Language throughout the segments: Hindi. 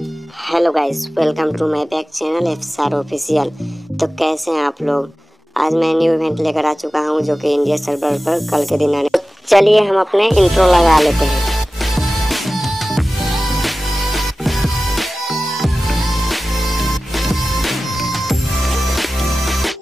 Hello guys welcome to my back channel F सार ऑफिशियल तो कैसे हैं आप लोग? आज मैं न्यू इवेंट लेकर आ चुका हूँ जो कि इंडिया सर्वर पर कल के दिन आने चलिए हम अपने इंट्रो लगा लेते हैं।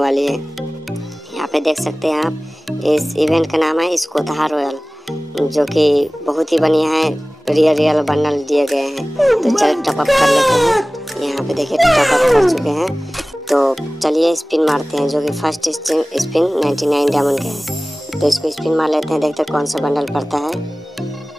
वाली है। यहाँ पे देख सकते हैं आप, इस इवेंट का नाम है स्कोथा रॉयल जो कि बहुत ही बढ़िया है। रियल रियल बंडल दिए गए हैं। तो चल टॉप अप कर लेते हैं। यहाँ पे देखिए टॉप अप कर चुके हैं। तो चलिए स्पिन मारते हैं, जो कि फ़र्स्ट स्पिन 99 डायमंड का है। तो इसको स्पिन मार लेते हैं, देखते हैं कौन सा बंडल पड़ता है।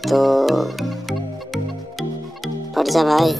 तो पड़ जा भाई।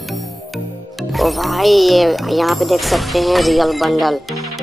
ओ भाई, ये यहाँ पे देख सकते हैं रियल बंडल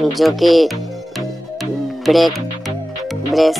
जो कि ब्रेक ब्रेस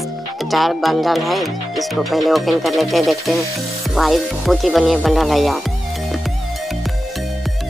स्टार बंडल है। इसको पहले ओपन कर लेते हैं, देखते हैं। भाई बहुत ही बढ़िया बंडल है यार।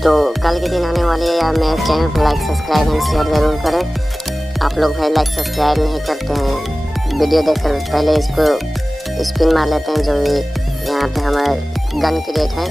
तो कल के दिन आने वाले यार, मेरे चैनल को लाइक सब्सक्राइब एंड शेयर ज़रूर करें। आप लोग भाई लाइक सब्सक्राइब नहीं करते हैं। वीडियो देखकर पहले इसको स्पिन मार लेते हैं, जो भी यहाँ पे हमारे गन की रेट है।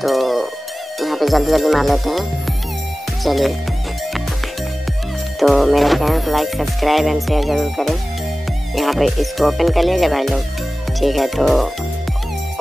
तो यहाँ पे जल्दी जल्दी मार लेते हैं। चलिए। तो मेरे चैनल को लाइक सब्सक्राइब एंड शेयर ज़रूर करें। यहाँ पे इसको ओपन कर लीजिए भाई लोग। ठीक है तो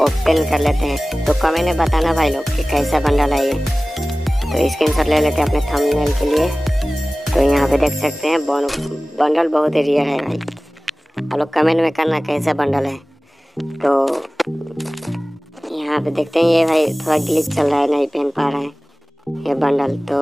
ओपन कर लेते हैं। तो कमेंट में बताना भाई लोग कि कैसा बंडल है ये। तो स्क्रीन ले लेते हैं अपने थंबनेल के लिए। तो यहाँ पे देख सकते हैं बंडल बहुत ही रियर है भाई। आप लोग कमेंट में करना कैसा बंडल है। तो यहाँ पे देखते हैं, ये भाई थोड़ा ग्लिच चल रहा है, नहीं पहन पा रहा है ये बंडल तो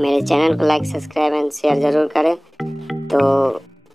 मेरे चैनल को लाइक सब्सक्राइब एंड शेयर ज़रूर करें। तो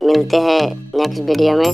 मिलते हैं नेक्स्ट वीडियो में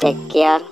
take care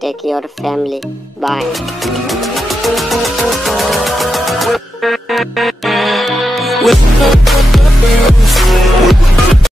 take your family bye